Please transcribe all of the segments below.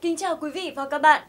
kính chào quý vị và các bạn.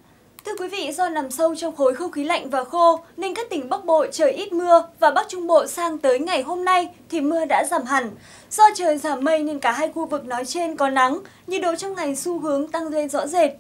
Thưa quý vị, do nằm sâu trong khối không khí lạnh và khô nên các tỉnh Bắc Bộ trời ít mưa và Bắc Trung Bộ sang tới ngày hôm nay thì mưa đã giảm hẳn. Do trời giảm mây nên cả hai khu vực nói trên có nắng, nhiệt độ trong ngày xu hướng tăng lên rõ rệt.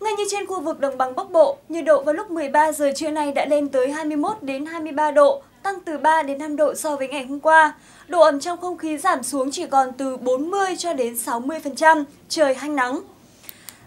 Ngay như trên khu vực đồng bằng Bắc Bộ, nhiệt độ vào lúc 13 giờ trưa nay đã lên tới 21 đến 23 độ, tăng từ 3 đến 5 độ so với ngày hôm qua. Độ ẩm trong không khí giảm xuống chỉ còn từ 40 cho đến 60%, trời hanh nắng.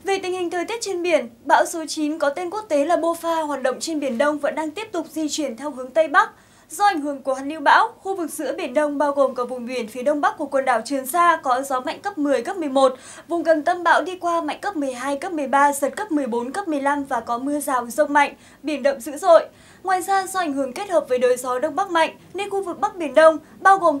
Về tình hình thời tiết trên biển, bão số 9 có tên quốc tế là Bofa hoạt động trên Biển Đông vẫn đang tiếp tục di chuyển theo hướng Tây Bắc. Do ảnh hưởng của hàn lưu bão, khu vực giữa Biển Đông bao gồm cả vùng biển phía đông bắc của quần đảo Trường Sa có gió mạnh cấp 10, cấp 11. Vùng gần tâm bão đi qua mạnh cấp 12, cấp 13, giật cấp 14, cấp 15 và có mưa rào rông mạnh, biển động dữ dội. Ngoài ra, do ảnh hưởng kết hợp với đới gió đông bắc mạnh, nên khu vực Bắc Biển Đông, bao gồm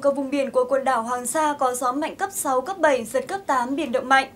cả vùng biển của quần đảo Hoàng Sa có gió mạnh cấp 6, cấp 7, giật cấp 8, biển động mạnh.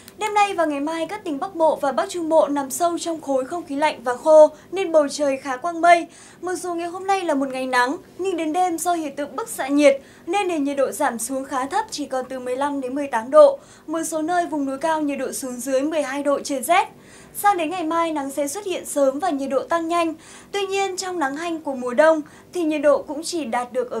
Đêm nay và ngày mai, các tỉnh Bắc Bộ và Bắc Trung Bộ nằm sâu trong khối không khí lạnh và khô, nên bầu trời khá quang mây. Mặc dù ngày hôm nay là một ngày nắng, nhưng đến đêm do hiện tượng bức xạ nhiệt, nên nền nhiệt độ giảm xuống khá thấp, chỉ còn từ 15 đến 18 độ. Một số nơi vùng núi cao nhiệt độ xuống dưới 12 độ trời rét. Sang đến ngày mai, nắng sẽ xuất hiện sớm và nhiệt độ tăng nhanh. Tuy nhiên, trong nắng hanh của mùa đông, thì nhiệt độ cũng chỉ đạt được ở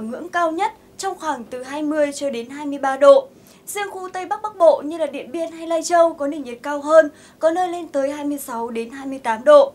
ngưỡng cao nhất trong khoảng từ 20 cho đến 23 độ. Riêng khu Tây Bắc Bắc Bộ như là Điện Biên hay Lai Châu có nền nhiệt cao hơn, có nơi lên tới 26 đến 28 độ.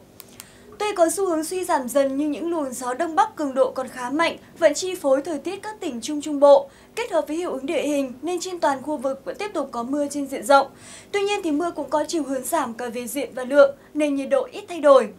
Tuy có xu hướng suy giảm dần nhưng những luồng gió đông bắc cường độ còn khá mạnh vẫn chi phối thời tiết các tỉnh Trung Trung Bộ. Kết hợp với hiệu ứng địa hình nên trên toàn khu vực vẫn tiếp tục có mưa trên diện rộng. Tuy nhiên thì mưa cũng có chiều hướng giảm cả về diện và lượng nên nhiệt độ ít thay đổi.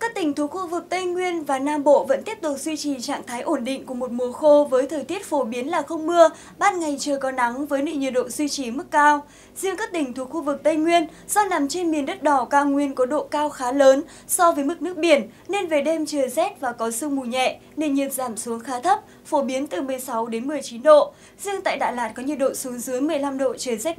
Các tỉnh thuộc khu vực Tây Nguyên và Nam Bộ vẫn tiếp tục duy trì trạng thái ổn định của một mùa khô với thời tiết phổ biến là không mưa, ban ngày trời có nắng với nền nhiệt độ duy trì mức cao. Riêng các tỉnh thuộc khu vực Tây Nguyên do nằm trên miền đất đỏ cao nguyên có độ cao khá lớn so với mức nước biển nên về đêm trời rét và có sương mù nhẹ, nền nhiệt giảm xuống khá thấp, phổ biến từ 16 đến 19 độ. Riêng tại Đà Lạt có nhiệt độ xuống dưới 15 độ trời rét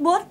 buốt.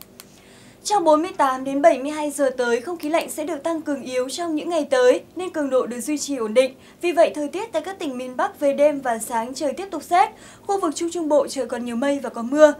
Trong 48 đến 72 giờ tới, không khí lạnh sẽ được tăng cường yếu trong những ngày tới nên cường độ được duy trì ổn định. Vì vậy, thời tiết tại các tỉnh miền Bắc về đêm và sáng trời tiếp tục rét. Khu vực Trung Trung Bộ trời còn nhiều mây và có mưa.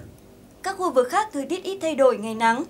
Các khu vực khác thời tiết ít thay đổi, ngày nắng.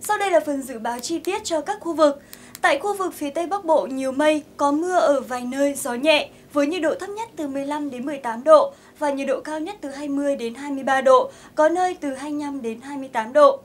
Sau đây là phần dự báo chi tiết cho các khu vực. Tại khu vực phía Tây Bắc Bộ nhiều mây, có mưa ở vài nơi, gió nhẹ, với nhiệt độ thấp nhất từ 15 đến 18 độ và nhiệt độ cao nhất từ 20 đến 23 độ, có nơi từ 25 đến 28 độ.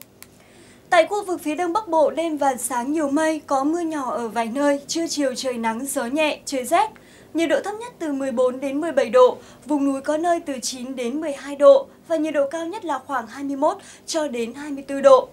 Tại khu vực phía đông bắc bộ đêm và sáng nhiều mây, có mưa nhỏ ở vài nơi, trưa chiều trời nắng, gió nhẹ, trời rét. Nhiệt độ thấp nhất từ 14 đến 17 độ, vùng núi có nơi từ 9 đến 12 độ và nhiệt độ cao nhất là khoảng 21 cho đến 24 độ.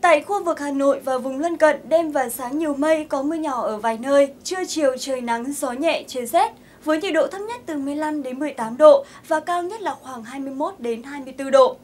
Tại khu vực Hà Nội và vùng lân cận, đêm và sáng nhiều mây, có mưa nhỏ ở vài nơi, trưa chiều trời nắng, gió nhẹ, trời rét, với nhiệt độ thấp nhất từ 15 đến 18 độ và cao nhất là khoảng 21 đến 24 độ.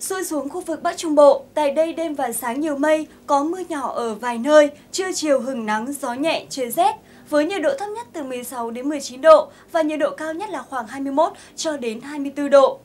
Xuôi xuống khu vực Bắc Trung Bộ, tại đây đêm và sáng nhiều mây, có mưa nhỏ ở vài nơi, trưa chiều hừng nắng, gió nhẹ, trời rét, với nhiệt độ thấp nhất từ 16 đến 19 độ và nhiệt độ cao nhất là khoảng 21 cho đến 24 độ.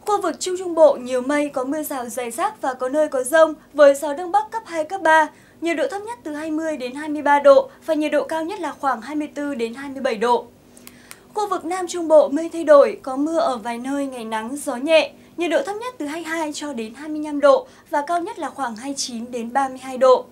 Khu vực Trung Trung Bộ nhiều mây, có mưa rào dày rác và có nơi có rông, với gió Đông Bắc cấp 2, cấp 3, nhiệt độ thấp nhất từ 20 đến 23 độ và nhiệt độ cao nhất là khoảng 24 đến 27 độ. Khu vực Nam Trung Bộ mây thay đổi, có mưa ở vài nơi, ngày nắng, gió nhẹ, Nhiệt độ thấp nhất từ 22 cho đến 25 độ và cao nhất là khoảng 29 đến 32 độ.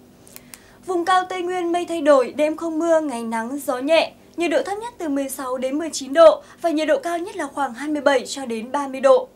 Vùng cao Tây Nguyên mây thay đổi, đêm không mưa, ngày nắng, gió nhẹ. Nhiệt độ thấp nhất từ 16 đến 19 độ và nhiệt độ cao nhất là khoảng 27 cho đến 30 độ.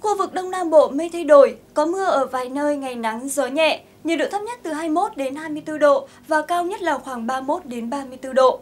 Khu vực Đông Nam Bộ mây thay đổi, có mưa ở vài nơi, ngày nắng, gió nhẹ. Nhiệt độ thấp nhất từ 21 đến 24 độ và cao nhất là khoảng 31 đến 34 độ.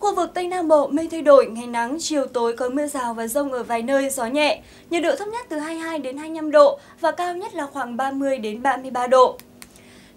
Khu vực Tây Nam Bộ mây thay đổi, ngày nắng, chiều tối có mưa rào và rông ở vài nơi, gió nhẹ. Nhiệt độ thấp nhất từ 22 đến 25 độ và cao nhất là khoảng 30 đến 33 độ.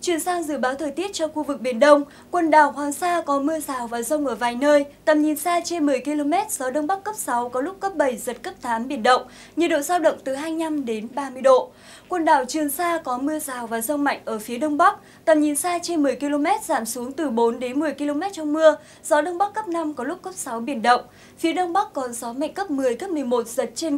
Chuyển sang dự báo thời tiết cho khu vực Biển Đông, quần đảo Hoàng Sa có mưa rào và rông ở vài nơi, tầm nhìn xa trên 10 km, gió Đông Bắc cấp 6, có lúc cấp 7, giật cấp 8 biển động, nhiệt độ dao động từ 25 đến 30 độ. Quần đảo Trường Sa có mưa rào và rông mạnh ở phía Đông Bắc, tầm nhìn xa trên 10 km giảm xuống từ 4 đến 10 km trong mưa, gió Đông Bắc cấp 5 có lúc cấp 6 biển động. Phía Đông Bắc còn gió mạnh cấp 10, cấp 11, giật trên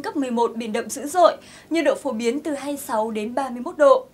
cấp 11 biển động dữ dội, nhiệt độ phổ biến từ 26 đến 31 độ.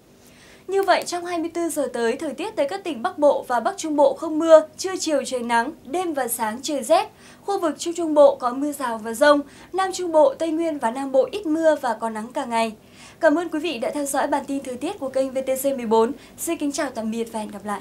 Như vậy, trong 24 giờ tới, thời tiết tại các tỉnh Bắc Bộ và Bắc Trung Bộ không mưa, trưa chiều trời nắng, đêm và sáng trời rét. Khu vực Trung Trung Bộ có mưa rào và rông, Nam Trung Bộ, Tây Nguyên và Nam Bộ ít mưa và có nắng cả ngày. Cảm ơn quý vị đã theo dõi bản tin thời tiết của kênh VTC14. Xin kính chào tạm biệt và hẹn gặp lại.